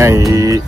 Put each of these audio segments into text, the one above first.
Yay!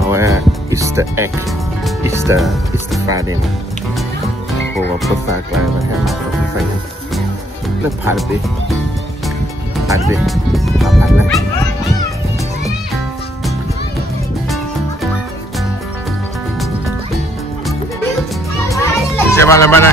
Our Easter egg, Easter, Easter Friday. Over perfect line and have a perfect. The party, party, party. Se va la hermana.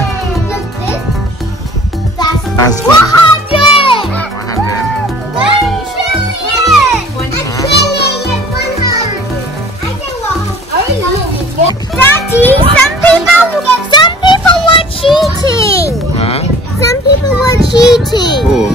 See, some people, some people were cheating. Huh? Some people were cheating. Who?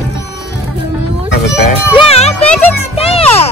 Have it back? Yeah, but it's there.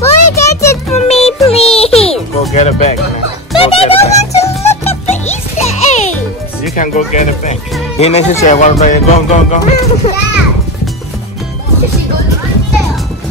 Will you get it for me, please? Go get it back. Man. But go I don't want to look at the Easter eggs. You can go get it back. You need to say, what about you? Go, go, go. Dad.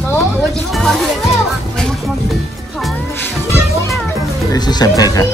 No a bag อะ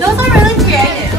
Those are really creative.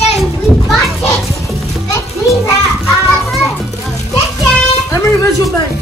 Yeah, we bought it. These are awesome. Let me reverse your bag.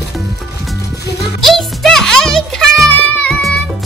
Easter egg hunt!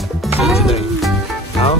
How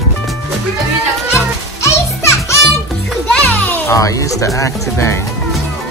Easter egg today! oh Easter egg today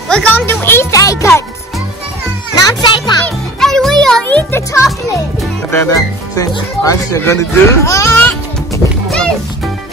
We're going to do Easter egg hunt. Not say that. Will eat the chocolate. Dada say what you gonna do This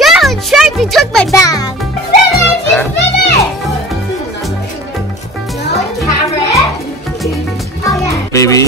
girl tried to took my bag. Finish! You finish! Oh yeah. baby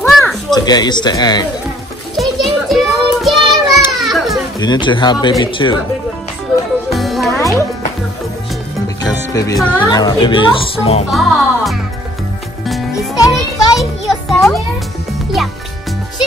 What? to get Easter egg you need to have baby too Why? because baby yeah, baby is small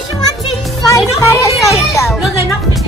She should want to find by herself. No, they're not finished.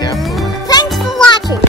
Careful Thanks for watching.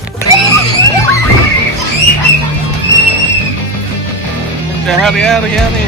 Okay, hurry, hurry, hurry.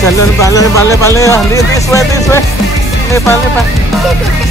Jalan, balik, balik, balik. This way, this way. Lepas, lepas.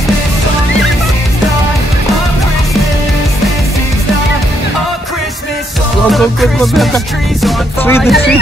Go, go, go, go, go, go. Tree, the tree.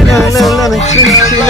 No, no, no, no, tree, tree.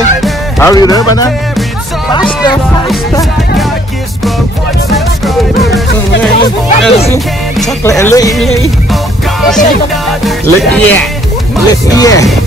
Hurry there, mana? Faster, faster. Chocolate, look, look. Look, yeah. Look, yeah.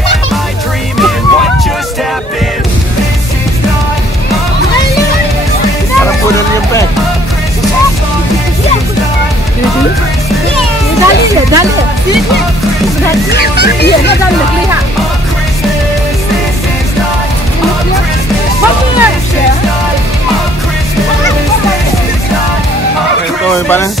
This.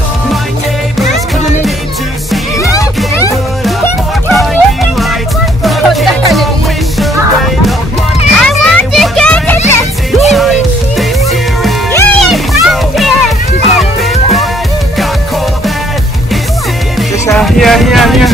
Yay, Just here, here, here.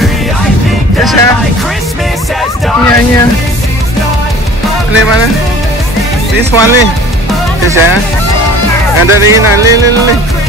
Just here. Here, here. Ni mana? This one ni. Just here. And then in a little, little.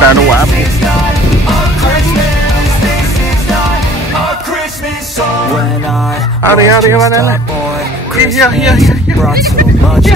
Lâu rồi ta nó quả. When I Hurry, hurry, was hurry, just a hurry. boy, Here, here, here, here. brought so much joy.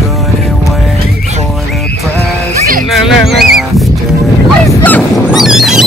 Couldn't wait for the presents No, no, no. after.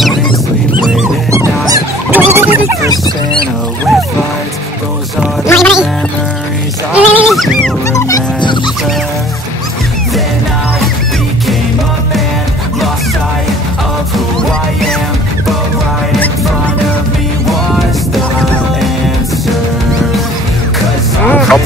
Couldn't sleep late at night. Waiting for Santa with lights. Those are the memories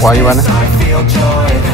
Why are you running? I feel joy,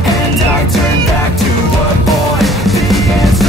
and I turn back to the boy. Is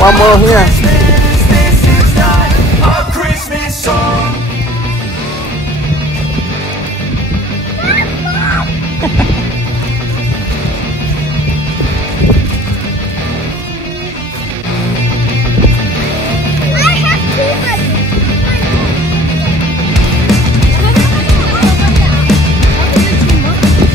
One more here.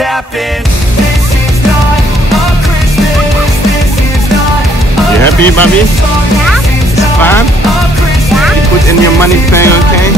This is not a Christmas This is not You happy, mommy? Yeah. It's fine? Yeah. You put in your money thing, okay?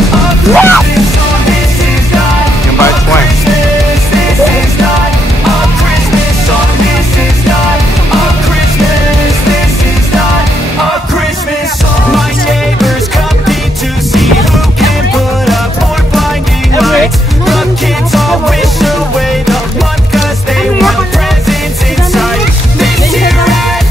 Yeah.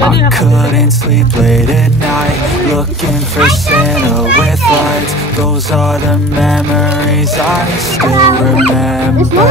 I couldn't sleep late at night Looking for Santa with lights. Those are the memories I still remember.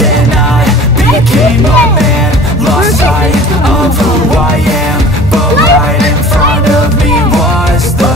Then I became a man Lost sight of who I am But right in front of me was the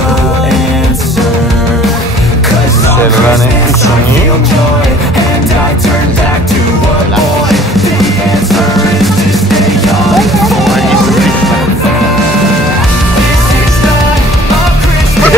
answer. Cause on Christmas I feel joy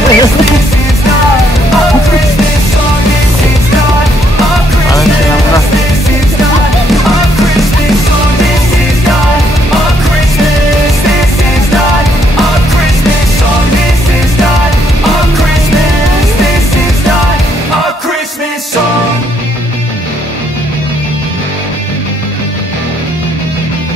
What is this?